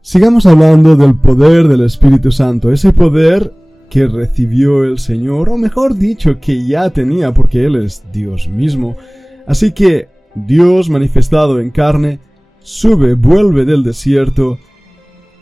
Sigamos hablando del poder del Espíritu Santo, ese poder que recibió el Señor, o mejor dicho, que ya tenía porque Él es Dios mismo. Así que Dios manifestado en carne, sube, vuelve del desierto,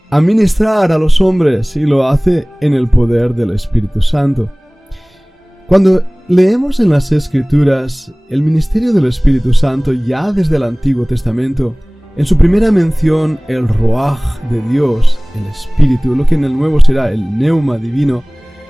a ministrar a los hombres y lo hace en el poder del Espíritu Santo. Cuando leemos en las Escrituras el ministerio del Espíritu Santo ya desde el Antiguo Testamento, en su primera mención el Roaj de Dios, el Espíritu, lo que en el Nuevo será el Neuma divino,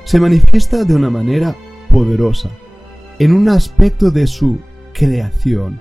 se manifiesta de una manera poderosa, en un aspecto de su creación.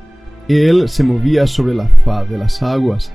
Él se movía sobre la faz de las aguas.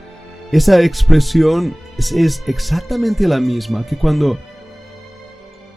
Esa expresión es, exactamente la misma que cuando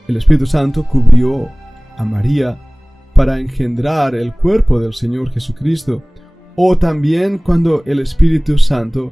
el Espíritu Santo cubrió a María para engendrar el cuerpo del Señor Jesucristo, o también cuando el Espíritu Santo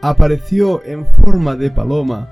apareció en forma de paloma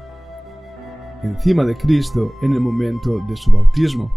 encima de Cristo en el momento de su bautismo.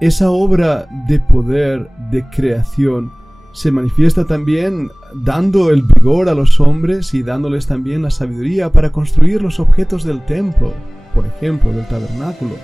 Esa obra de poder, de creación, se manifiesta también dando el vigor a los hombres y dándoles también la sabiduría para construir los objetos del templo, por ejemplo, del tabernáculo.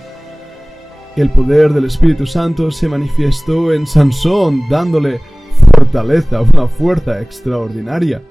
El poder del Espíritu Santo se manifestó en Sansón, dándole fortaleza, una fuerza extraordinaria.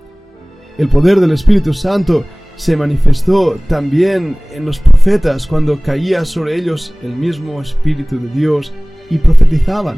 El poder del Espíritu Santo se manifestó también en los profetas cuando caía sobre ellos el mismo Espíritu de Dios y profetizaban.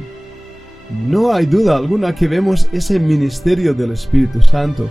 No hay duda alguna que vemos ese ministerio del Espíritu Santo.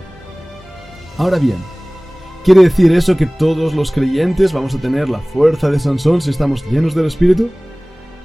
Ahora bien, ¿quiere decir eso que todos los creyentes vamos a tener la fuerza de Sansón si estamos llenos del Espíritu?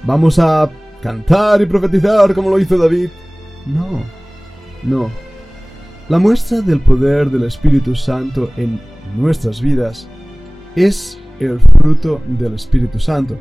¿Vamos a cantar y profetizar como lo hizo David? No, no. La muestra del poder del Espíritu Santo en nuestras vidas es el fruto del Espíritu Santo.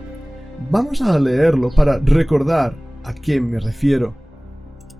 Vamos a leerlo para recordar a qué me refiero.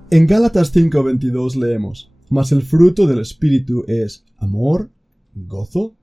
En Gálatas 5:22 leemos, Mas el fruto del Espíritu es amor, gozo,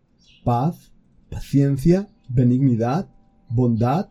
paz, paciencia, benignidad, bondad,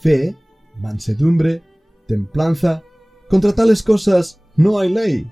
fe, mansedumbre, templanza. Contra tales cosas no hay ley.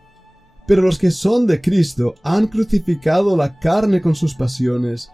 Pero los que son de Cristo han crucificado la carne con sus pasiones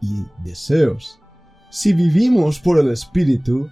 y deseos. Si vivimos por el Espíritu,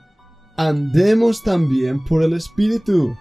andemos también por el Espíritu.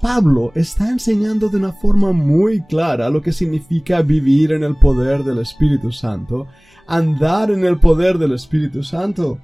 Pablo está enseñando de una forma muy clara lo que significa vivir en el poder del Espíritu Santo, andar en el poder del Espíritu Santo.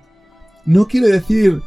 No quiere decir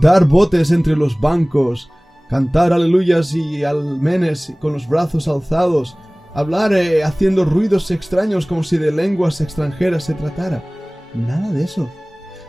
dar botes entre los bancos, cantar aleluyas y almenes con los brazos alzados, hablar eh, haciendo ruidos extraños como si de lenguas extranjeras se tratara. Nada de eso.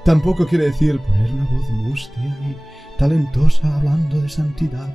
Tampoco quiere decir poner una voz mustia y talentosa hablando de santidad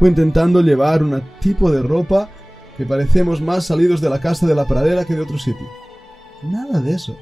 o intentando llevar un tipo de ropa que parecemos más salidos de la casa de la pradera que de otro sitio. Nada de eso.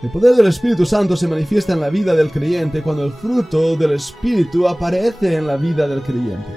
El poder del Espíritu Santo se manifiesta en la vida del creyente cuando el fruto del Espíritu aparece en la vida del creyente.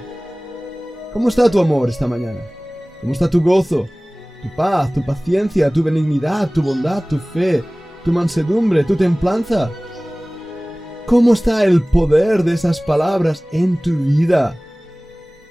¿Cómo está tu amor esta mañana? ¿Cómo está tu gozo, tu paz, tu paciencia, tu benignidad, tu bondad, tu fe, tu mansedumbre, tu templanza? ¿Cómo está el poder de esas palabras en tu vida?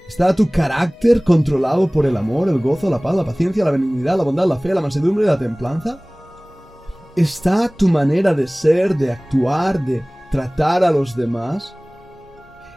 ¿Está tu carácter controlado por el amor, el gozo, la paz, la paciencia, la benignidad, la bondad, la fe, la mansedumbre la templanza? ¿Está tu manera de ser, de actuar, de tratar a los demás?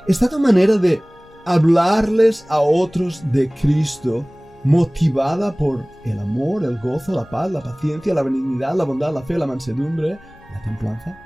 ¿Está tu manera de hablarles a otros de Cristo motivada por el amor, el gozo, la paz, la paciencia, la benignidad, la bondad, la fe, la mansedumbre, la templanza?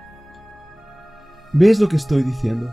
¿Ves lo que estoy diciendo?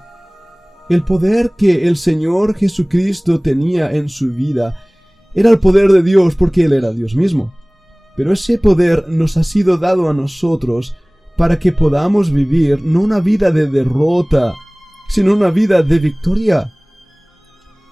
El poder que el Señor Jesucristo tenía en su vida era el poder de Dios porque Él era Dios mismo. Pero ese poder nos ha sido dado a nosotros para que podamos vivir no una vida de derrota, sino una vida de victoria.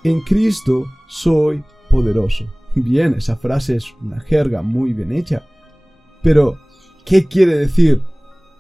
En Cristo soy poderoso. Bien, esa frase es una jerga muy bien hecha. Pero, ¿qué quiere decir?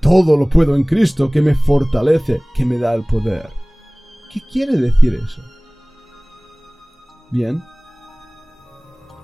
Todo lo puedo en Cristo que me fortalece, que me da el poder. ¿Qué quiere decir eso? Bien.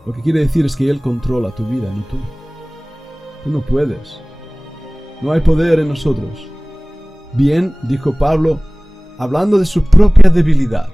Lo que quiere decir es que Él controla tu vida, no tú. Tú no puedes. No hay poder en nosotros. Bien, dijo Pablo, hablando de su propia debilidad.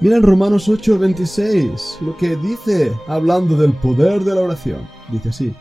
Mira en Romanos 8:26 lo que dice hablando del poder de la oración. Dice así,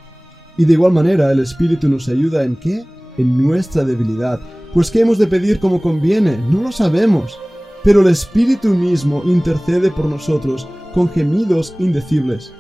Y de igual manera el Espíritu nos ayuda en qué? En nuestra debilidad. Pues ¿qué hemos de pedir como conviene? No lo sabemos. Pero el Espíritu mismo intercede por nosotros con gemidos indecibles.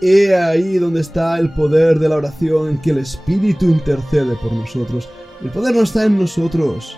He ahí donde está el poder de la oración en que el Espíritu intercede por nosotros. El poder no está en nosotros,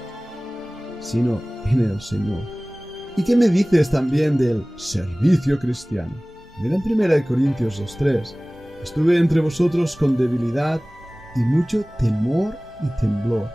sino en el Señor. ¿Y qué me dices también del servicio cristiano? Mira en 1 Corintios 2.3. Estuve entre vosotros con debilidad y mucho temor y temblor.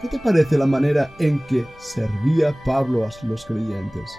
¿Qué te parece la manera en que servía Pablo a los creyentes?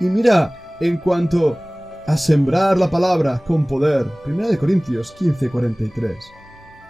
Y mira, en cuanto a sembrar la palabra con poder. 1 Corintios 15:43.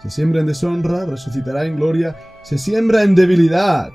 Se siembra en deshonra, resucitará en gloria. Se siembra en debilidad,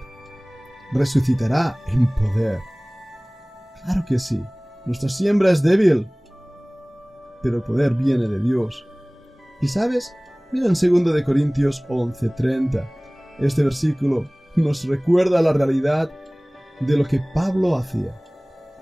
resucitará en poder. Claro que sí, nuestra siembra es débil, pero el poder viene de Dios. ¿Y sabes? Mira en 2 de Corintios 11:30. Este versículo nos recuerda la realidad de lo que Pablo hacía.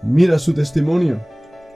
Mira su testimonio.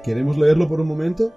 ¿Queremos leerlo por un momento?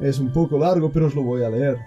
Es un poco largo, pero os lo voy a leer.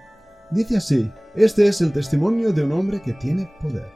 Dice así, este es el testimonio de un hombre que tiene poder.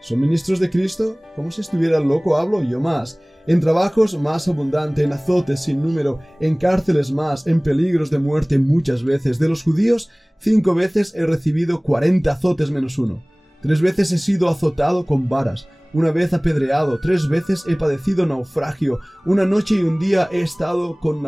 ¿Son ministros de Cristo? Como si estuviera loco hablo yo más. En trabajos más abundante, en azotes sin número, en cárceles más, en peligros de muerte muchas veces. De los judíos, cinco veces he recibido cuarenta azotes menos uno. Tres veces he sido azotado con varas una vez apedreado, tres veces he padecido naufragio, una noche y un día he estado con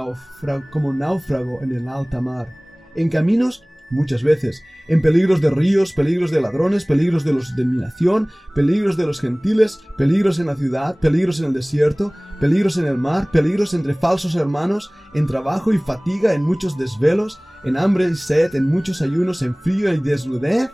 como náufrago en el alta mar. En caminos, muchas veces, en peligros de ríos, peligros de ladrones, peligros de los de mi nación, peligros de los gentiles, peligros en la ciudad, peligros en el desierto, peligros en el mar, peligros entre falsos hermanos, en trabajo y fatiga, en muchos desvelos, en hambre y sed, en muchos ayunos, en frío y desnudez,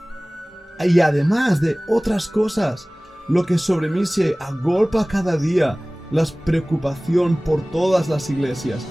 y además de otras cosas lo que sobre mí se agolpa cada día, la preocupación por todas las iglesias.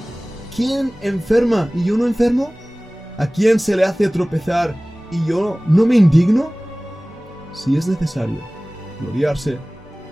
¿Quién enferma y yo no enfermo? ¿A quién se le hace tropezar y yo no me indigno? Si es necesario gloriarse,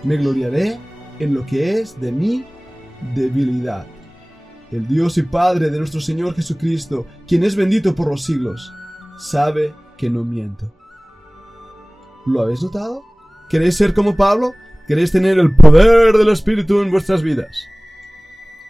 me gloriaré en lo que es de mi debilidad. El Dios y Padre de nuestro Señor Jesucristo, quien es bendito por los siglos, sabe que no miento. ¿Lo habéis notado? ¿Queréis ser como Pablo? ¿Queréis tener el poder del Espíritu en vuestras vidas?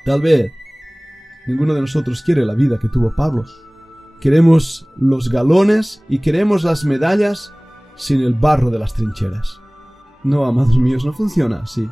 Tal vez ninguno de nosotros quiere la vida que tuvo Pablo. Queremos los galones y queremos las medallas sin el barro de las trincheras. No, amados míos, no funciona así.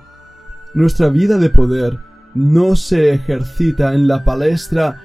Nuestra vida de poder no se ejercita en la palestra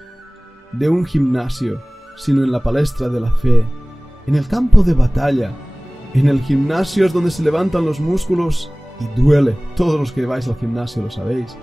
de un gimnasio, sino en la palestra de la fe, en el campo de batalla, en el gimnasio es donde se levantan los músculos y duele. Todos los que vais al gimnasio lo sabéis.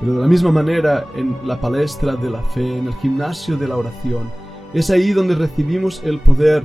Pero de la misma manera, en la palestra de la fe, en el gimnasio de la oración, es ahí donde recibimos el poder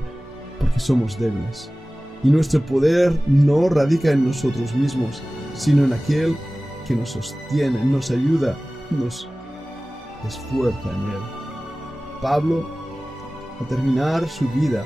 porque somos débiles. Y nuestro poder no radica en nosotros mismos, sino en aquel que nos sostiene, nos ayuda, nos esfuerza en él. Pablo, al terminar su vida,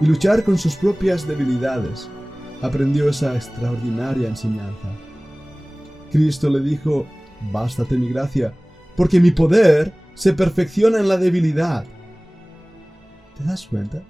y luchar con sus propias debilidades, aprendió esa extraordinaria enseñanza. Cristo le dijo, Bástate mi gracia, porque mi poder se perfecciona en la debilidad. ¿Te das cuenta?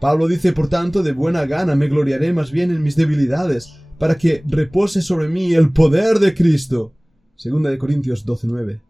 Pablo dice, por tanto, de buena gana me gloriaré más bien en mis debilidades, para que repose sobre mí el poder de Cristo. Segunda de Corintios 12.9.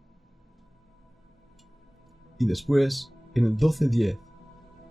Y después, en el 12.10,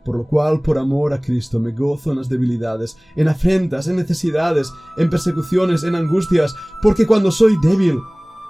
por lo cual por amor a Cristo me gozo en las debilidades, en afrentas, en necesidades, en persecuciones, en angustias, porque cuando soy débil,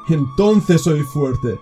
entonces soy fuerte.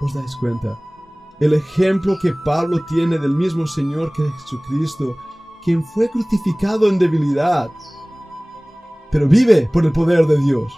¿Os dais cuenta? El ejemplo que Pablo tiene del mismo Señor que Jesucristo, quien fue crucificado en debilidad, pero vive por el poder de Dios.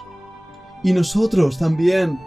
Y nosotros también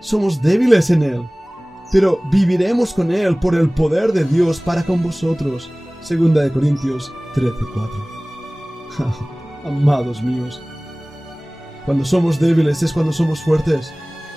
somos débiles en Él pero viviremos con Él por el poder de Dios para con vosotros. Segunda de Corintios 13:4. Amados míos, cuando somos débiles es cuando somos fuertes,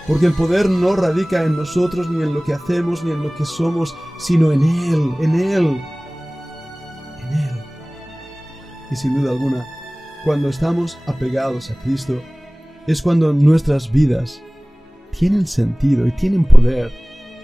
porque el poder no radica en nosotros ni en lo que hacemos ni en lo que somos, sino en Él, en Él, en Él. Y sin duda alguna, cuando estamos apegados a Cristo, es cuando nuestras vidas tienen sentido y tienen poder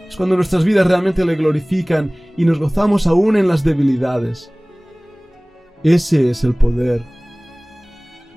Es cuando nuestras vidas realmente le glorifican y nos gozamos aún en las debilidades. Ese es el poder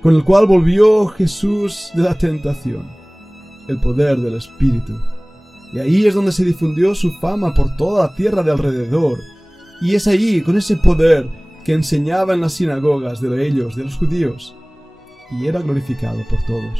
con el cual volvió Jesús de la tentación, el poder del Espíritu. Y ahí es donde se difundió su fama por toda la tierra de alrededor. Y es ahí, con ese poder, que enseñaba en las sinagogas de ellos, de los judíos, y era glorificado por todos.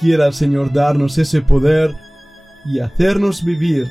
Quiera el Señor darnos ese poder y hacernos vivir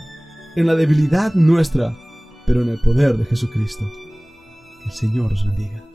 en la debilidad nuestra, pero en el poder de Jesucristo. Que el Señor os bendiga.